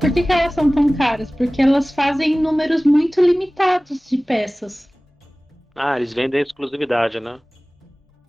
Por que, que elas são tão caras? Porque elas fazem números muito limitados de peças. Ah, eles vendem exclusividade, né?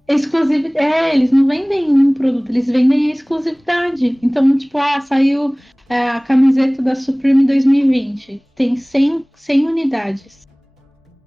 Exclusividade. É, eles não vendem um produto, eles vendem a exclusividade. Então, tipo, ah, saiu é, a camiseta da Supreme 2020. Tem 100, 100 unidades.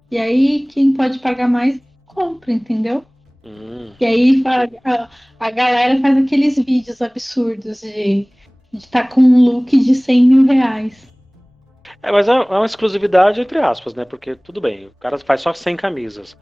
E aí, quem pode pagar mais, compra, entendeu? Hum. E aí a, a galera faz aqueles vídeos absurdos de estar tá com um look de 100 mil reais. É, mas é, é uma exclusividade entre aspas, né? Porque tudo bem, o cara faz só 100 camisas.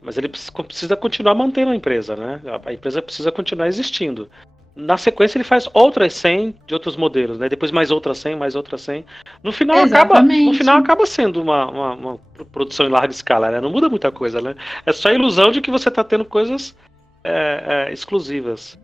Mas ele precisa continuar mantendo a empresa, né? A empresa precisa continuar existindo. Na sequência ele faz outras 100 de outros modelos, né? Depois mais outras 100, mais outras 100. No final acaba, no final acaba sendo uma, uma, uma, produção em larga escala, né? Não muda muita coisa, né? É só a ilusão de que você está tendo coisas é, é, exclusivas.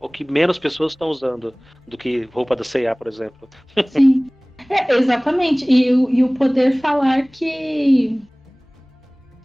Ou que menos pessoas estão usando do que roupa da C&A, por exemplo. Sim. É, exatamente. E, e o poder falar que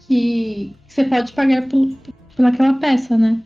que você pode pagar por, por aquela peça, né?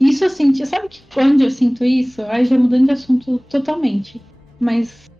Isso eu senti, sabe que quando eu sinto isso, aí já mudando de assunto totalmente, mas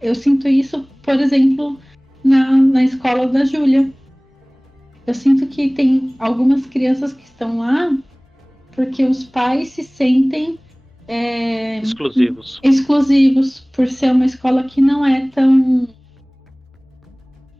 eu sinto isso, por exemplo, na, na escola da Júlia. Eu sinto que tem algumas crianças que estão lá porque os pais se sentem é, exclusivos. exclusivos por ser uma escola que não é tão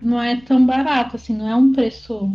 não é tão barato assim, não é um preço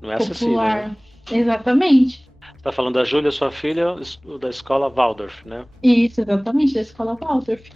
não é acessível. Né? Exatamente. Você tá falando da Júlia, sua filha, da escola Waldorf, né? Isso, exatamente, da escola Waldorf.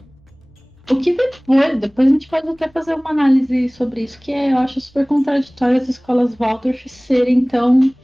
O que depois, depois a gente pode até fazer uma análise sobre isso, que é, eu acho super contraditório as escolas Waldorf serem tão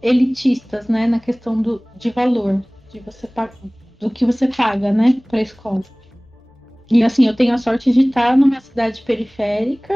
elitistas, né, na questão do, de valor, de você do que você paga, né, para a escola. E assim, eu tenho a sorte de estar numa cidade periférica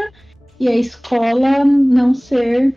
e a escola não ser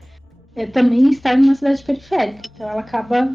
é, também estar numa cidade periférica. Então ela acaba,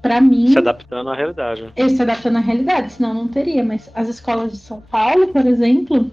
para mim. Se adaptando à realidade. É, se adaptando à realidade, senão não teria. Mas as escolas de São Paulo, por exemplo,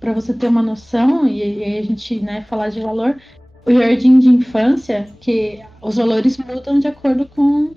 para você ter uma noção, e, e a gente né, falar de valor, o jardim de infância, que os valores mudam de acordo com,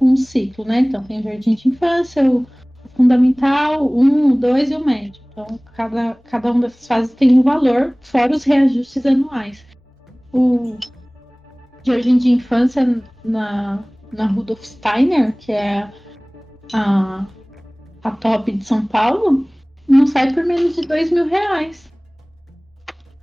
o ciclo, né? Então tem o jardim de infância, o, fundamental, um, o dois e o médio. Então, cada, cada uma dessas fases tem um valor, fora os reajustes anuais. O, jardim de infância na, na Rudolf Steiner, que é a, a top de São Paulo, não sai por menos de dois mil reais.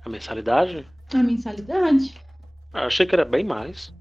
A mensalidade? A mensalidade. Ah, eu achei que era bem mais.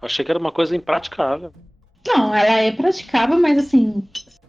Eu achei que era uma coisa impraticável. Não, ela é praticável, mas assim,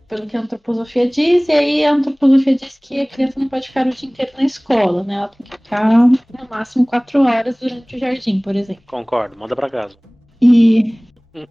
pelo que a antroposofia diz, e aí a antroposofia diz que a criança não pode ficar o dia inteiro na escola, né? Ela tem que ficar no máximo quatro horas durante o jardim, por exemplo. Concordo, manda para casa. E hum.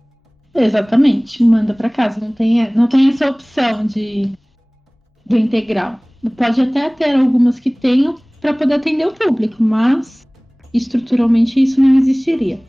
exatamente, manda para casa, não tem, não tem essa opção de do integral. Pode até ter algumas que tenham para poder atender o público, mas estruturalmente isso não existiria.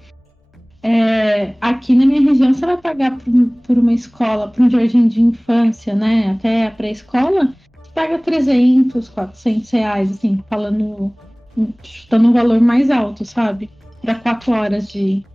É, aqui na minha região, você vai pagar por, por uma escola, por um jardim de infância, né? Até a pré-escola, você paga 300, 400 reais, assim, falando, chutando um valor mais alto, sabe? Para quatro horas de,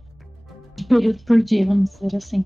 de, período por dia, vamos dizer assim.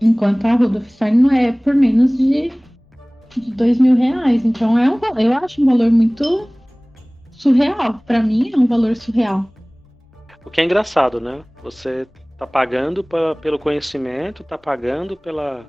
Enquanto a Rudolf Stein não é por menos de, de 2 mil reais. Então, é um, eu acho um valor muito surreal. Para mim, é um valor surreal. O que é engraçado, né? Você tá pagando pra, pelo conhecimento, tá pagando pela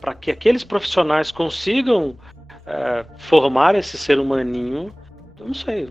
para que aqueles profissionais consigam é, formar esse ser humaninho. Eu não sei.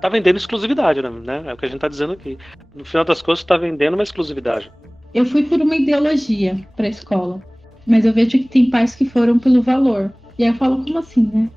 Tá vendendo exclusividade, né? É o que a gente tá dizendo aqui. No final das contas, tá vendendo uma exclusividade. Eu fui por uma ideologia para a escola, mas eu vejo que tem pais que foram pelo valor. E aí eu falo, como assim, né?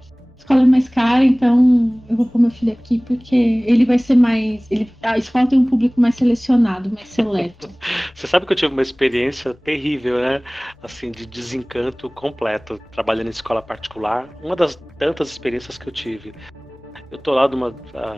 Escola é mais cara, então eu vou pôr meu filho aqui porque ele vai ser mais. Ele, a escola tem um público mais selecionado, mais seleto. Você sabe que eu tive uma experiência terrível, né? Assim, de desencanto completo, trabalhando em escola particular. Uma das tantas experiências que eu tive. Eu tô lá numa,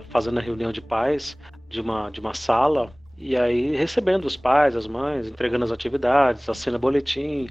fazendo a reunião de pais de uma, de uma sala, e aí recebendo os pais, as mães, entregando as atividades, assina boletim,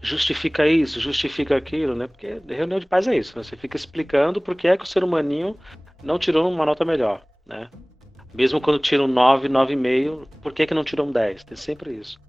justifica isso, justifica aquilo, né? Porque reunião de pais é isso, né? Você fica explicando por que é que o ser humaninho não tirou uma nota melhor, né? Mesmo quando tira um 9, 9,5, por que, que não tirou um 10? Tem sempre isso.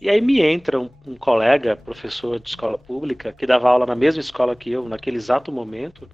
E aí me entra um, um, colega, professor de escola pública, que dava aula na mesma escola que eu, naquele exato momento,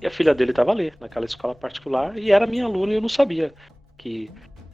e a filha dele estava ali, naquela escola particular, e era minha aluna e eu não sabia que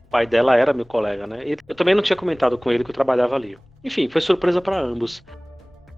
o pai dela era meu colega, né? Eu também não tinha comentado com ele que eu trabalhava ali. Enfim, foi surpresa para ambos.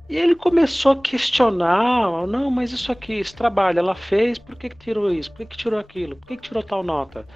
E ele começou a questionar, não, mas isso aqui, esse trabalho, ela fez, por que, que tirou isso? Por que, que tirou aquilo? Por que, que tirou tal nota?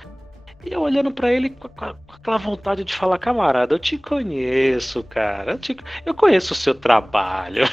E eu olhando para ele com, aquela vontade de falar, camarada, eu te conheço, cara. Eu, te, eu conheço o seu trabalho.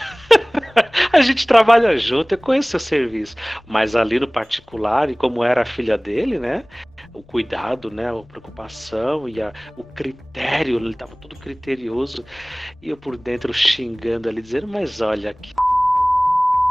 a gente trabalha junto, eu conheço o seu serviço. Mas ali no particular, e como era a filha dele, né? O cuidado, né? A preocupação e a, o critério, ele tava todo criterioso. E eu por dentro xingando ali, dizendo, mas olha que.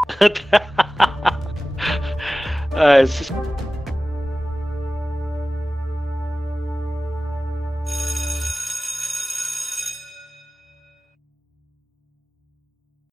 ah, esses...